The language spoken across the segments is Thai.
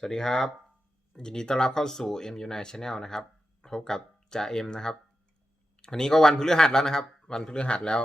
สวัสดีครับ ยินดีต้อนรับเข้าสู่ MU n i Channel นะครับพบกับจ่าเอ็มนะครับ วันนี้ก็วันพฤหัสแล้วนะครับ วันพฤหัสแล้ว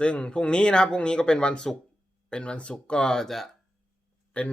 ซึ่งพรุ่งนี้นะครับพรุ่งนี้ก็เป็นวันศุกร์เป็นวันศุกร์ก็จะเป็น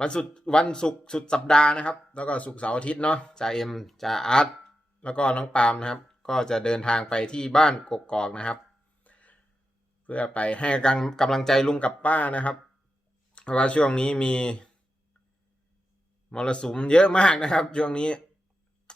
วันสุดวันศุกร์สุดสัปดาห์นะครับ แล้วก็ศุกร์เสาร์อาทิตย์เนาะจ่าเอ็มจ่าอาร์ตแล้วก็น้องปาล์มนะครับ ก็จะเดินทางไปที่บ้านกกอกนะครับ เพื่อไปให้กำกำลังใจลุงกับป้านะครับ เพราะว่าช่วงนี้มีมรสุมเยอะมากนะครับ ช่วงนี้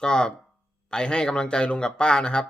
ก็ไปให้กำลังใจลุงกับป้านะครับ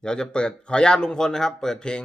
เดี๋ยวจะเปิดขออนุญาตลุงพลนะครับ เปิดเพลง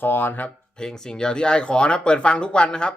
คอนครับ เพลงสิ่งเดียวที่ไอ้ขอนะครับเปิดฟังทุกวันนะครับ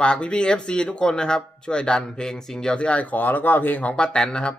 ฝากพี่พี่เอฟซีทุกคนนะครับ ช่วยดันเพลงสิ่งเดียวที่ไอ้ขอ แล้วก็เพลงของป้าแตนนะครับ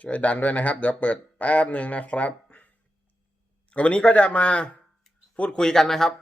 ช่วยดันด้วยนะครับ เดี๋ยวเปิดแป๊บหนึ่งนะครับวันนี้ก็จะมาพูดคุยกันนะครับ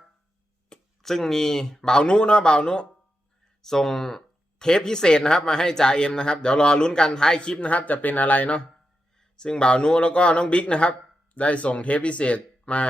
ซึ่งมีบ่าวนุเนาะบ่าวนุส่งเทปพิเศษนะครับ มาให้จ่าเอ็มนะครับ เดี๋ยวรอลุ้นกันท้ายคลิปนะครับ จะเป็นอะไรเนาะซึ่งบ่าวนุแล้วก็น้องบิ๊กนะครับ ได้ส่งเทปพิเศษมา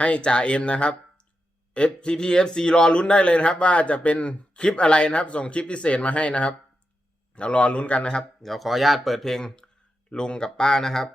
ให้จ่าเอ็มนะครับ F P P F C รอลุ้นได้เลยนะครับ ว่าจะเป็นคลิปอะไรนะครับ ส่งคลิปพิเศษมาให้นะครับ เดี๋ยวรอลุ้นกันนะครับ เดี๋ยวขออนุญาตเปิดเพลงลุงกับป้านะครับ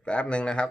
แป๊บหนึ่งนะครับ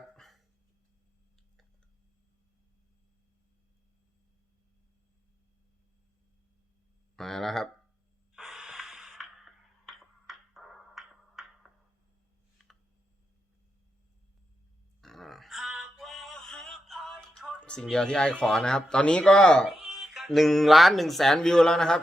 มาแล้วครับ สิ่งเดียวที่ไอขอนะครับ ตอนนี้ก็หนึ่งล้านหนึ่งแสนวิวแล้วนะครับ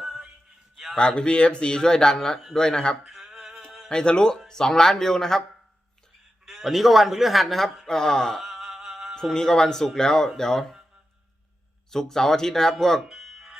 ฝากพี่พีเอฟซีช่วยดันแล้วด้วยนะครับ ให้ทะลุสองล้านวิวนะครับ วันนี้ก็วันพฤหัสนะครับพรุ่งนี้ก็วันศุกร์แล้ว เดี๋ยวศุกร์เสาร์อาทิตย์นะครับ พวก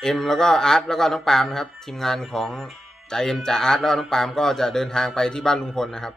เอ็มแล้วก็อาร์ตแล้วก็น้องปามนะครับ ทีมงานของจ่าเอ็มจ่าอาร์ตแล้วน้องปามก็จะเดินทางไปที่บ้านลุงพลนะครับ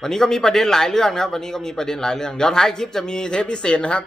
วันนี้ก็มีประเด็นหลายเรื่องนะครับ วันนี้ก็มีประเด็นหลายเรื่อง เดี๋ยวท้ายคลิปจะมีเทปพิเศษนะครับ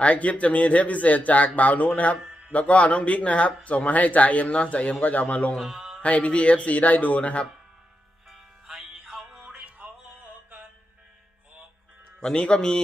ท้ายคลิปจะมีเทปพิเศษจากบ่าวนุนะครับ แล้วก็น้องบิ๊กนะครับ ส่งมาให้จ่าเอ็มเนาะจ่าเอ็มก็จะเอามาลงให้พี่พีเอฟซีได้ดูนะครับ วันนี้ก็มี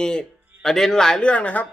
ประเด็นหลายเรื่องนะครับ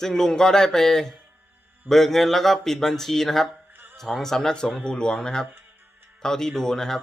ซึ่งลุงก็ได้ไปเบิกเงินแล้วก็ปิดบัญชีนะครับของสำนักสงฆ์ภูหลวงนะครับ เท่าที่ดูนะครับ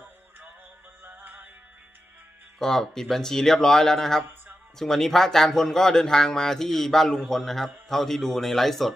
ก็ปิดบัญชีเรียบร้อยแล้วนะครับ ซึ่งวันนี้พระอาจารย์พลก็เดินทางมาที่บ้านลุงพลนะครับ เท่าที่ดูในไลฟ์สด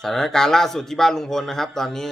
สถานการณ์ล่าสุดที่บ้านลุงพลนะครับ ตอนนี้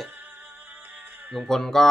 ลุงพลก็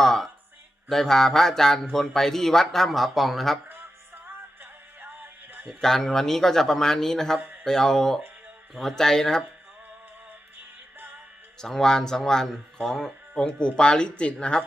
ได้พาพระอาจารย์พลไปที่วัดถ้ำผาป่องนะครับ ตุการณ์วันนี้ก็จะประมาณนี้นะครับ ไปเอาหัวใจนะครับ สังวานสังวานขององค์ปู่ปาริจิตนะครับ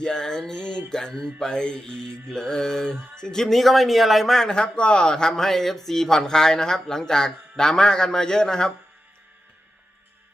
อย่านี้กันไปอีกเลย ซึ่งคลิปนี้ก็ไม่มีอะไรมากนะครับ ก็ทำให้ FC ผ่อนคลายนะครับ หลังจากดราม่ากันมาเยอะนะครับ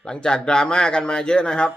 หลังจากดราม่ากันมาเยอะนะครับ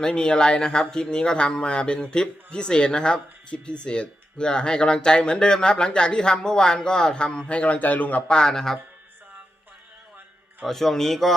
ไม่มีอะไรนะครับ คลิปนี้ก็ทำมาเป็นคลิปพิเศษนะครับ คลิปพิเศษ พื่อให้กำลังใจเหมือนเดิมนะครับ หลังจากที่ทำเมื่อวานก็ทำให้กำลังใจลุงกับป้านะครับก็ช่วงนี้ก็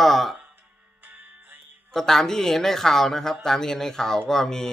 ก็ตามที่เห็นในข่าวนะครับ ตามที่เห็นในข่าวก็มี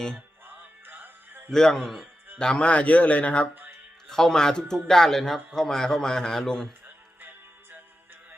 เรื่องดราม่าเยอะเลยนะครับ เข้ามาทุกๆด้านเลยนะครับ เข้ามาเข้ามาหาลุง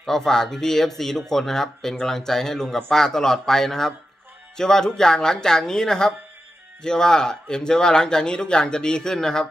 ก็ฝากพี่ๆเอฟซีทุกคนนะครับ เป็นกำลังใจให้ลุงกับป้าตลอดไปนะครับ เชื่อว่าทุกอย่างหลังจากนี้นะครับ เชื่อว่าเอ็มเชื่อว่าหลังจากนี้ทุกอย่างจะดีขึ้นนะครับ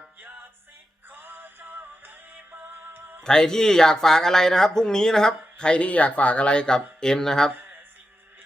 ใครที่อยากฝากอะไรนะครับพรุ่งนี้นะครับ ใครที่อยากฝากอะไรกับเอ็มนะครับ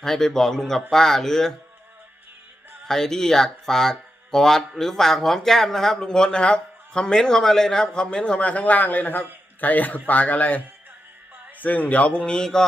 ให้ไปบอกลุงกับป้าหรือ ใครที่อยากฝากกอดหรือฝากหอมแก้มนะครับ ลุงพลนะครับคอมเมนต์เข้ามาเลยนะครับคอมเมนต์เข้ามาข้างล่างเลยนะครับ ใครอยากฝากอะไร ซึ่งเดี๋ยวพรุ่งนี้ก็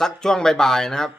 สักช่วงบ่ายๆนะครับ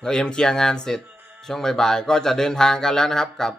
เราเอ็มเคลียร์งานเสร็จช่วงบ่ายๆก็จะเดินทางกันแล้วนะครับ กับ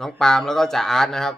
น้องปาล์มแล้วก็จ่าอาร์ตนะครับ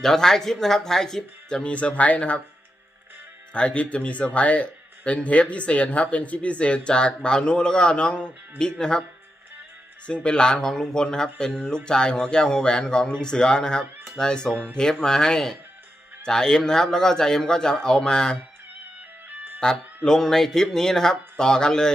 เดี๋ยวท้ายคลิปนะครับ ท้ายคลิปจะมีเซอร์ไพรส์นะครับท้ายคลิปจะมีเซอร์ไพรส์เป็นเทปพิเศษครับ เป็นคลิปพิเศษจากบ่าวนุแล้วก็น้องบิ๊กนะครับ ซึ่งเป็นหลานของลุงพลนะครับ เป็นลูกชายหัวแก้วหัวแหวนของลุงเสือนะครับ ได้ส่งเทปมาให้จ่าเอ็มนะครับ แล้วก็จ่าเอ็มก็จะเอามา ตัดลงในคลิปนี้นะครับ ต่อกันเลย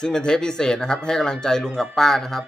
ซึ่งเป็นเทปพิเศษนะครับ ให้กำลังใจลุงกับป้านะครับ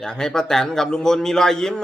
อยากให้ป้าแตนกับลุงพลมีรอยยิ้ม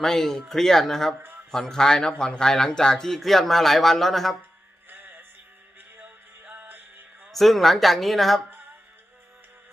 ไม่เครียดนะครับ ผ่อนคลายนะผ่อนคลายหลังจากที่เครียดมาหลายวันแล้วนะครับ ซึ่งหลังจากนี้นะครับ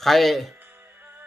ใคร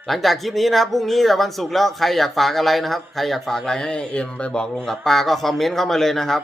หลังจากคลิปนี้นะครับพรุ่งนี้แบบวันศุกร์แล้วใครอยากฝากอะไรนะครับ ใครอยากฝากอะไรให้เอ็มไปบอกลุงกับป้าก็คอมเมนต์เข้ามาเลยนะครับ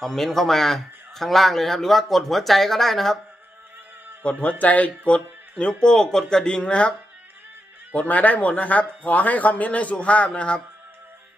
คอมเมนต์เข้ามาข้างล่างเลยครับ หรือว่ากดหัวใจก็ได้นะครับ กดหัวใจกดนิ้วโป้งกดกระดิ่งนะครับ กดมาได้หมดนะครับ ขอให้คอมเมนต์ให้สุภาพนะครับ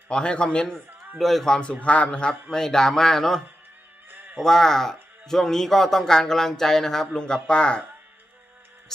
ขอให้คอมเมนต์ด้วยความสุภาพนะครับ ไม่ดราม่าเนาะเพราะว่าช่วงนี้ก็ต้องการกำลังใจนะครับ ลุงกับป้า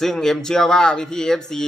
ซึ่งเอ็มเชื่อว่าพี่พี่เอฟซี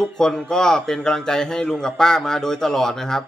ทุกๆ คนก็เป็นกำลังใจให้ลุงกับป้ามาโดยตลอดนะครับ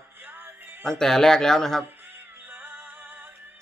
ตั้งแต่แรกแล้วนะครับ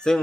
ซึ่ง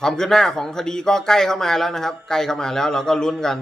ความคืบหน้าของคดีก็ใกล้เข้ามาแล้วนะครับ ใกล้เข้ามาแล้วเราก็ลุ้นกัน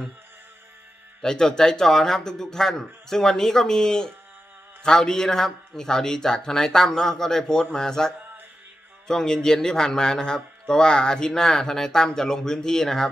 ใจจดใจจ่อนะครับทุกๆท่าน ซึ่งวันนี้ก็มีข่าวดีนะครับ มีข่าวดีจากทนายตั้มเนาะก็ได้โพสต์มาสักช่วงเย็นๆที่ผ่านมานะครับก็ว่าอาทิตย์หน้าทนายตั้มจะลงพื้นที่นะครับ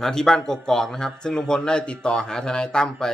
มาที่บ้านกกอกนะครับ ซึ่งลุงพลได้ติดต่อหาทนายตั้มไป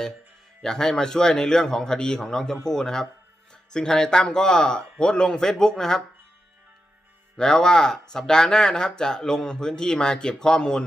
อยากให้มาช่วยในเรื่องของคดีของน้องชมพู่นะครับ ซึ่งทนายตั้มก็โพสต์ลง Facebook นะครับ แล้วว่าสัปดาห์หน้านะครับ จะลงพื้นที่มาเก็บข้อมูล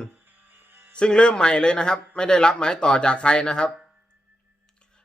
ซึ่งเริ่มใหม่เลยนะครับ ไม่ได้รับไม้ต่อจากใครนะครับ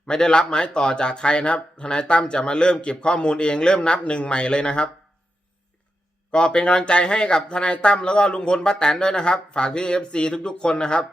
ไม่ได้รับไม้ต่อจากใครนะครับ ทนายตั้มจะมาเริ่มเก็บข้อมูลเองเริ่มนับหนึ่งใหม่เลยนะครับ ก็เป็นกำลังใจให้กับทนายตั้มแล้วก็ลุงพลป้าแตนด้วยนะครับ ฝากพี่เอฟซีทุก ๆ คนนะครับ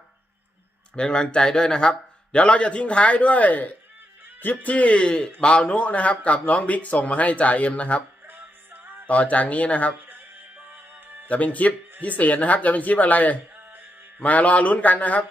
เป็นกำลังใจด้วยนะครับ เดี๋ยวเราจะทิ้งท้ายด้วยคลิปที่บ่าวนุนะครับ กับน้องบิ๊กส่งมาให้จ่าเอ็มนะครับ ต่อจากนี้นะครับ จะเป็นคลิปพิเศษนะครับ จะเป็นคลิปอะไร มารอลุ้นกันนะครับ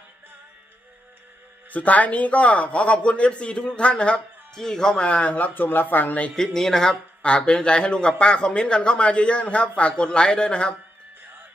สุดท้ายนี้ก็ขอขอบคุณ FC ทุกๆท่านนะครับ ที่เข้ามารับชมรับฟังในคลิปนี้นะครับฝากเป็นกำลังใจให้ลุงกับป้าคอมเมนต์กันเข้ามาเยอะๆนะครับ ฝากกดไลค์ด้วยนะครับ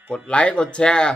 กดไลค์กดแชร์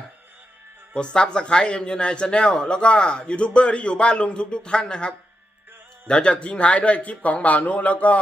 กดซับสไครต์เอ็มยูไนชาแนลแล้วก็ยูทูบเบอร์ที่อยู่บ้านลุงทุก ๆ ท่านนะครับ เดี๋ยวจะทิ้งท้ายด้วยคลิปของบ่าวนุแล้วก็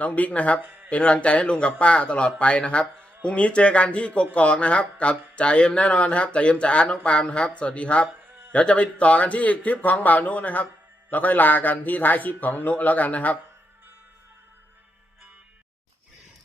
น้องบิ๊กนะครับ เป็นกำลังใจให้ลุงกับป้าตลอดไปนะครับ รุ่งนี้เจอกันที่กกอกนะครับ กับจ่าเอ็มแน่นอนครับจ่าเอ็มจ่าอาร์ตน้องปามนะครับ สวัสดีครับ เดี๋ยวจะไปต่อกันที่คลิปของบ่าวนุนะครับ แล้วค่อยลากันที่ท้ายคลิปของนุแล้วกันนะครับ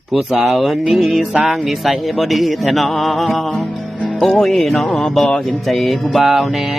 ผู้สาวอันนี้สร้างนิสัยบ่ดีแท้นอโอ้ยนอบ่เห็นใจผู้บ่าวแน่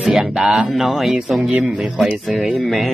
เสียงตาน้อยทรงยิ้มไม่ค่อยเสยแม่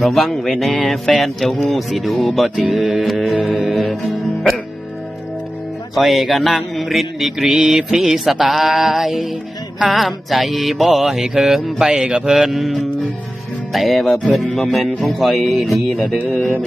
ระวังไว้แน่แฟนเจ้าหูสิดูบ่เจอ คอยก็นั่งรินดีกรีฟรีสไตล์ห้ามใจบ่ให้เคิมไปกับเพิ่นแต่ว่าเพิ่นบ่แมนของคอยหลีละเด้อ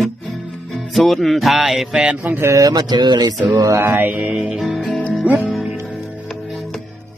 สุดท้ายแฟนของเธอมาเจอเลยสวย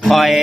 คอย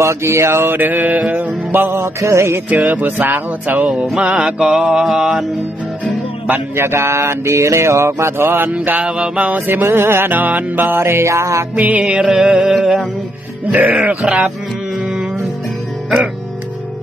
บอกเกี่ยวเดิมบอกเคยเจอผู้สาวเจ้ามาก่อน บรรยากาศดีเลยออกมาทอนกาวเมาสิเมื่อนอนบ่ได้อยากมีเรื่องเด้อครับ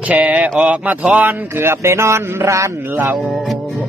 แค่ออกมาทอนเกือบได้นอนร้านเหล้า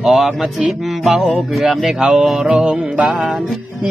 ออกมาชิบเบาเกือบได้เข้าโรงพยาบาล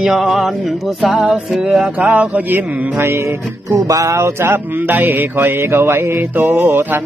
ย้อนผู้สาวเสือขาวเขายิ้มให้ ผู้บ่าวจับได้คอยก็ไว้โตทัน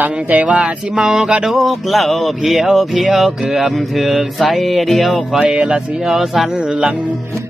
ตั้งใจว่าสิเมากระดกเหล้าเพียวเพียวเกือบถึกใส่เดียวคอยละเสียวสันหลัง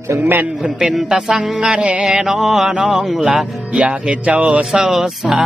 ถึงแม่นเพิ่นเป็นตาสังอาแทนอน้องละอยากให้เจ้าเศร้าสา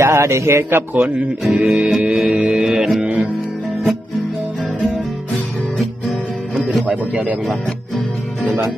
อย่าได้เหตุกับคนอื่น มันเป็นข่อยบกเกียวเดิมมั้ยเห็นปะ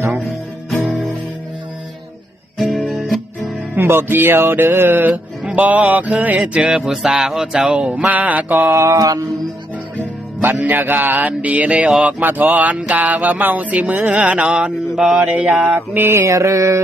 เอาบอกเกี่ยวเด้อบอกเคยเจอผู้สาวเจ้ามาก่อน บรรยากาศดีเลยออกมาทอนกาว่าเมาสิเมื่อนอนบ่ได้อยากมีเรื่อ